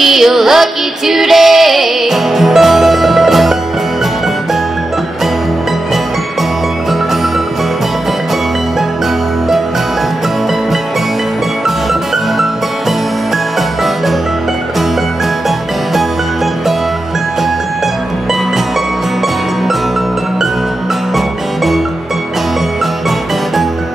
feel lucky today.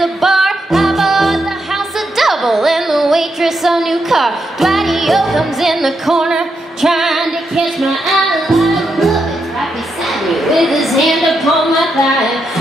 The bar. I bought the house a double and the waitress a new car. Dwight-O comes in the corner, trying to catch my eye. Lot of loving right beside me, with his hand upon my thigh.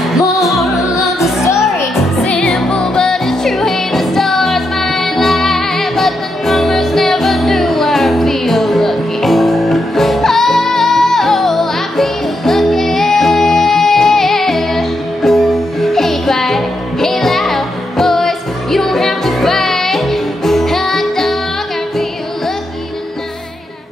Okay.